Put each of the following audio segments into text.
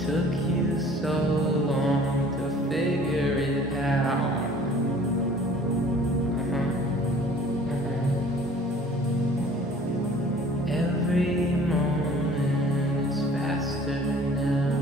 you so long to figure it out. Uh-huh. Uh-huh. Every moment is faster now.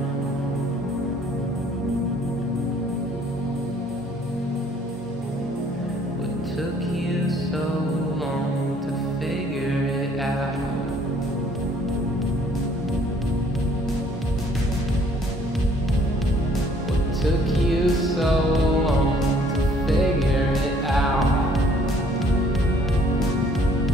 What took you so long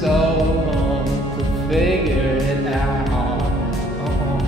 so long to figure it out? Uh-uh.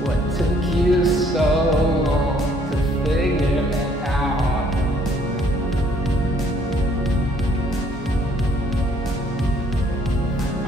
What took you so long to figure it out?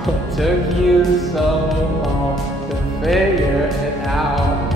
What took you so long to figure it out?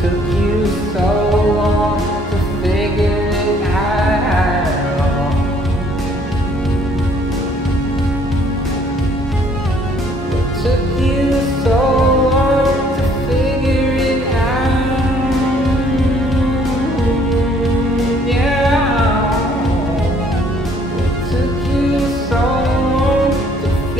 took you so long to figure it out.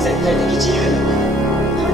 絶対的自由なんだ何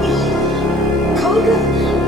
顔が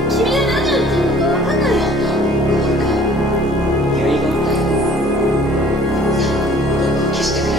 君が何を言ってるのか分かんないよ。遺言だよさあここを消してくれ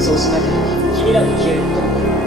そうしなければ君らが消えることになる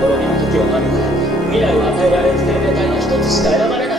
滅びの時を免れ未来を与えられる生命体は一つしか選ばれない